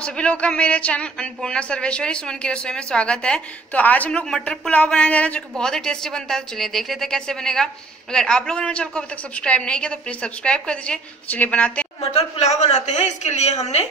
आप सभी लोगों का मेरे चैनल अन्नपूर्णा सर्वेश्वरी सुमन की रसोई में स्वागत है। तो आज हम लोग मटर पुलाव बनाने जा रहे हैं, जो कि बहुत ही टेस्टी बनता है। तो चलिए देख लेते हैं कैसे बनेगा। अगर आप लोगों ने मेरे चैनल को अभी तक सब्सक्राइब नहीं किया तो प्लीज़ सब्सक्राइब कर दीजिए। तो चलिए बनाते हैं। मटर पुलाव बनाते हैं। इसके लिए हमने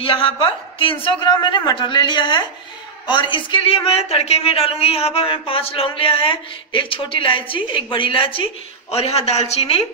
यहाँ पर 300 ग्राम मैंने मटर ले लिया है। और इसके लिए मैं तड़के में डालूँगी। यहाँ पर मैंने पाँच लौंग लिया है, एक छोटी इलायची, एक बड़ी इलायची और यहाँ दालचीनी।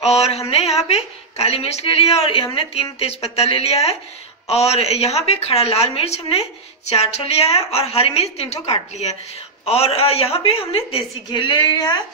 और हमने यहाँ पे काली मिर्च ले लिया और हमने तीन तेज पत्ता ले लिया है। और यहाँ पे खड़ा लाल मिर्च हमने चार ठो लिया है और हरी मिर्च तीन ठो काट लिया है। और यहाँ पे हमने देसी घी ले लिया है।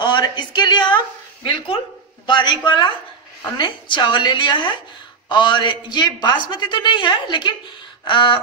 और इसके लिए हम बिल्कुल बारीक वाला हमने चावल ले लिया है। और ये बासमती तो नहीं है लेकिन आ,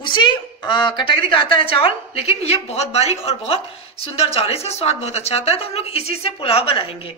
उसी कैटेगरी का आता है चावल लेकिन ये बहुत बारीक और बहुत सुंदर चावल इसका स्वाद बहुत अच्छा आता है तो हम लोग इसी से पुलाव बनाएँगे।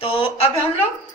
तो अब हम लोग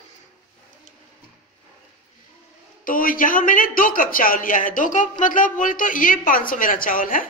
तो यहाँ मैंने दो कप चावल लिया है। दो कप मतलब बोले तो ये 500 मेरा चावल है।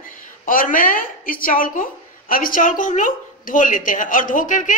और मैं इस चावल को, अब इस चावल को हम लोग धो लेते हैं और धो करके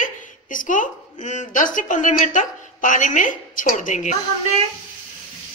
इसको 10 से 15 मिनट तक पानी में छोड़ देंगे। हमने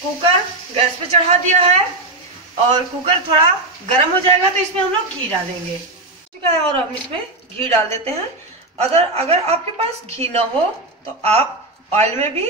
कुकर गैस पे चढ़ा दिया है और कुकर थोड़ा गर्म हो जाएगा तो इसमें हम लोग घी डालेंगे। चुका है और हम इसमें घी डाल देते हैं। अगर अगर आपके पास घी ना हो तो आप ऑयल में भी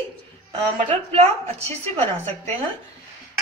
मटर पुलाव अच्छे से बना सकते हैं।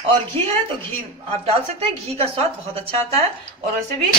और घी है तो घी आप डाल सकते हैं। घी का स्वाद बहुत अच्छा आता है। और वैसे भी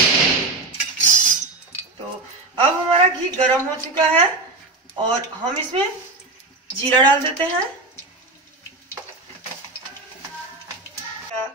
तो अब हमारा घी गर्म हो चुका है। और हम इसमें जीरा डाल देते हैं।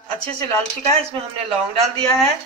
अच्छे से डाल चुका है। इसमें हमने लौंग डाल दिया है।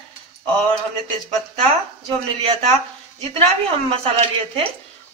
और हमने तेजपत्ता जो हमने लिया था, जितना भी हम मसाला लिए थे,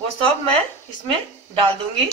वो सब मैं इसमें डाल दूँगी।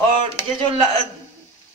और ये जो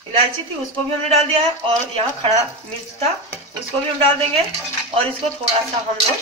इलायची थी, उसको भी हमने डाल दिया है और यहाँ खड़ा मिर्च था, उसको भी हम डाल देंगे और इसको थोड़ा सा हम लोग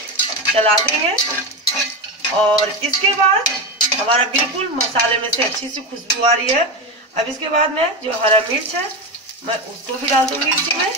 चला देंगे। और इसके बाद हमारा बिल्कुल मसाले में से अच्छी सी खुशबू आ रही है। अब इसके बाद में जो हरा मिर्च है, मैं उसको भी डाल दूँगी इसी में।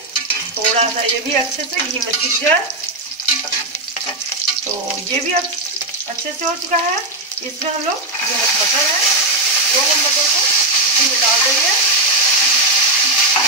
थोड़ा सा ये भी अच्छे से घी में सीख जाए। तो ये भी अच्छे से हो चुका है। इसमें हम लोग जो मटर है वो हम मटर को में डाल देंगे।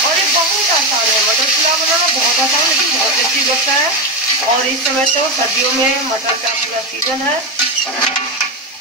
और ये बहुत आसान है, मटर पुलाव बनाना बहुत आसान लेकिन बहुत टेस्टी लगता है। और इस समय तो सर्दियों में मटर का पूरा सीज़न है।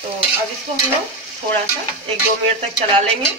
तो अब इसको हम लोग थोड़ा सा एक दो मिनट तक चला लेंगे।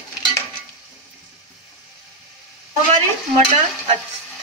हमारी मटर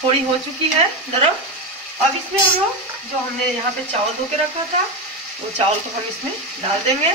थोड़ी हो चुकी है नरम अब इसमें हम लोग जो हमने यहाँ पे चावल धो के रखा था, वो चावल को हम इसमें डाल देंगे।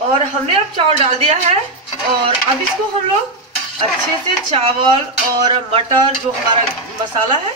और हमने अब चावल डाल दिया है और अब इसको हम लोग अच्छे से चावल और मटर जो हमारा मसाला है,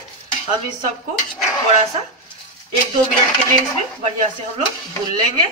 हम इस सबको थोड़ा सा एक दो मिनट के लिए इसमें बढ़िया से हम लोग भून लेंगे।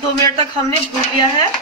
दो मिनट तक हमने भून लिया है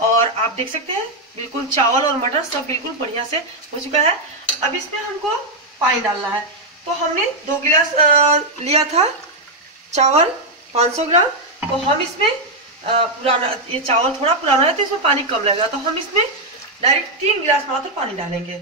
और आप देख सकते हैं, बिल्कुल चावल और मटर सब बिल्कुल बढ़िया से हो चुका है। अब इसमें हमको पानी डालना है। तो हमने दो गिलास लिया था चावल। 500 ग्राम तो हम इसमें पुराना, ये चावल थोड़ा पुराना है तो इसमें पानी कम लगेगा तो हम इसमें डायरेक्ट तीन गिलास मात्र पानी डालेंगे।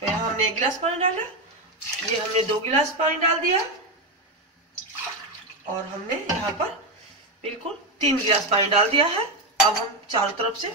तो यहाँ हमने एक गिलास पानी डाला, ये हमने दो गिलास पानी डाल दिया, और हमने यहाँ पर बिल्कुल तीन गिलास पानी डाल दिया है। अब हम चारों तरफ़ से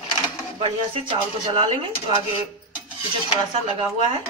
बढ़िया से चावल को जला लेंगे तो आगे पीछे थोड़ा सा लगा हुआ है।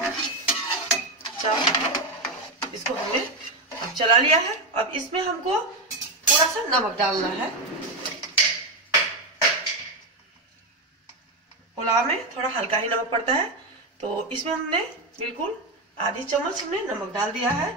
चावल, इसको हमने अब चला लिया है। अब इसमें हमको थोड़ा सा नमक डालना है। पुलाव में थोड़ा हल्का ही नमक पड़ता है। तो इसमें हमने बिल्कुल आधी चम्मच हमने नमक डाल दिया है।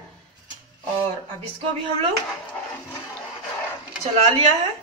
और अब इसको भी हम लोग चला लिया है।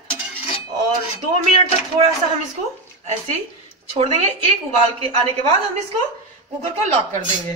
और दो मिनट तक थोड़ा सा हम इसको ऐसे ही छोड़ देंगे। एक उबाल के आने के बाद हम इसको कुकर को लॉक कर देंगे।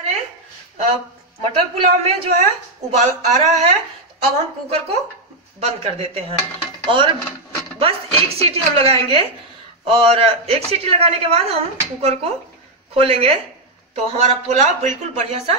अरे मटर पुलाव में जो है, उबाल आ रहा है। अब हम कुकर को बंद कर देते हैं। और बस एक सीटी हम लगाएँगे। और एक सीटी लगाने के बाद हम कुकर को खोलेंगे। तो हमारा पुलाव बिल्कुल बढ़िया सा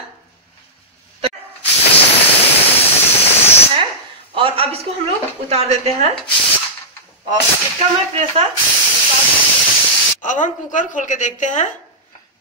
है। और अब इसको हम लोग उतार देते हैं। और इसका मैं प्रेशर अब हम कुकर खोल के देखते हैं।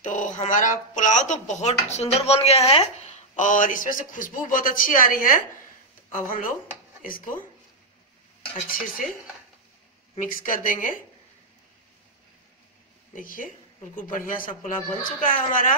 तो हमारा पुलाव तो बहुत सुंदर बन गया है। और इसमें से खुशबू बहुत अच्छी आ रही है। तो अब हम लोग इसको अच्छे से मिक्स कर देंगे। देखिए, बिल्कुल बढ़िया सा पुलाव बन चुका है हमारा।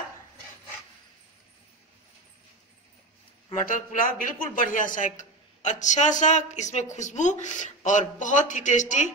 मटर पुलाव बिल्कुल बढ़िया सा, एक अच्छा सा इसमें खुशबू और बहुत ही टेस्टी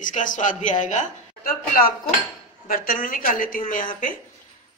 इसका स्वाद भी आएगा। मटर पुलाव को बर्तन में निकाल लेती हूँ मैं यहाँ पे।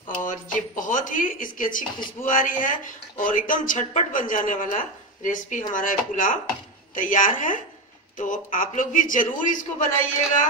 और ये बहुत ही इसकी अच्छी खुशबू आ रही है और एकदम झटपट बन जाने वाला रेसिपी हमारा पुलाव तैयार है। तो आप लोग भी ज़रूर इसको बनाइएगा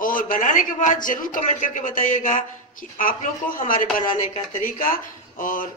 और बनाने के बाद ज़रूर कमेंट करके बताइएगा कि आप लोग को हमारे बनाने का तरीका और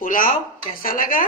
पुलाव कैसा लगा।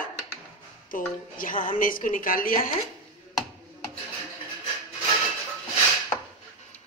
तो यहाँ हमने इसको निकाल लिया है।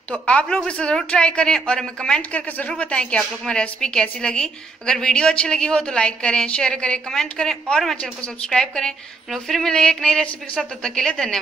तो आप लोग भी ज़रूर ट्राई करें और हमें कमेंट करके ज़रूर बताएँ कि आप लोग को हमारी रेसिपी कैसी लगी। अगर वीडियो अच्छी लगी हो तो लाइक करें शेयर करें कमेंट करें और हमारे चैनल को सब्सक्राइब करें। हम लोग फिर मिलेंगे एक नई रेसिपी के साथ। तब तक के लिए धन्यवाद।